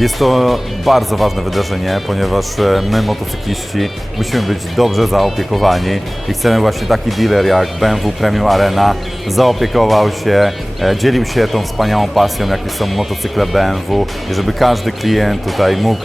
Jest to bardzo ważne wydarzenie, ponieważ e, my, motocykliści, musimy być dobrze zaopiekowani i chcemy właśnie taki dealer jak BMW Premium Arena zaopiekował się, e, dzielił się tą wspaniałą pasją, jakie są motocykle BMW i żeby każdy klient tutaj mógł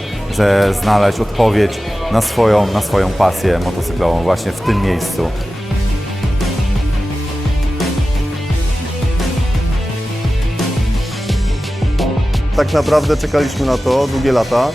znaleźć odpowiedź na swoją, na swoją pasję motocyklową właśnie w tym miejscu. Tak naprawdę czekaliśmy na to długie lata.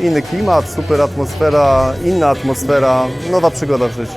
Inny klimat, super atmosfera, inna atmosfera, nowa przygoda w życiu.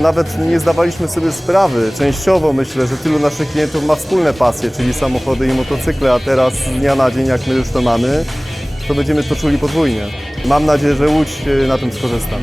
Nawet nie zdawaliśmy sobie sprawy, częściowo myślę, że tylu naszych klientów ma wspólne pasje, czyli samochody i motocykle, a teraz z dnia na dzień, jak my już to mamy, to będziemy to czuli podwójnie. Mam nadzieję, że Łódź y, na tym skorzysta.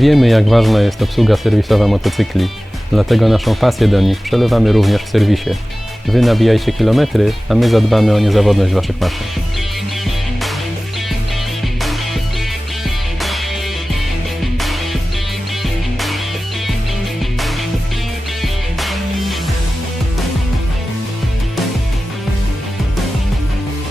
Wiemy, jak ważna jest obsługa serwisowa motocykli, dlatego naszą pasję do nich przelewamy również w serwisie. Wy nabijajcie kilometry, a my zadbamy o niezawodność Waszych maszyn.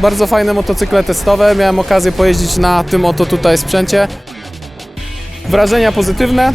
Bardzo fajne motocykle testowe. Miałem okazję pojeździć na tym oto tutaj sprzęcie. Wrażenia pozytywne.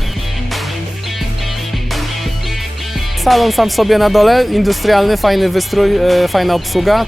Salon sam sobie na dole, industrialny, fajny wystrój, e, fajna obsługa.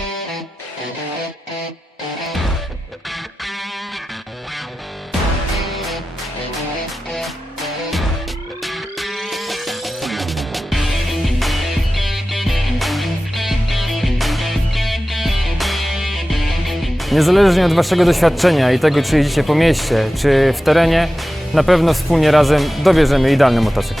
Niezależnie od Waszego doświadczenia i tego, czy jeździcie po mieście, czy w terenie, na pewno wspólnie razem dobierzemy idealny motocykl.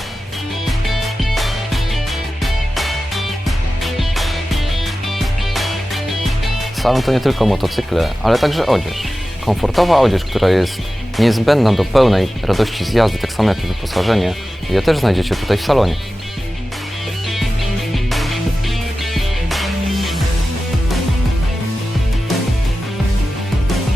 Salon to nie tylko motocykle, ale także odzież. Komfortowa odzież, która jest niezbędna do pełnej radości z jazdy, tak samo jak i wyposażenie, je też znajdziecie tutaj w salonie.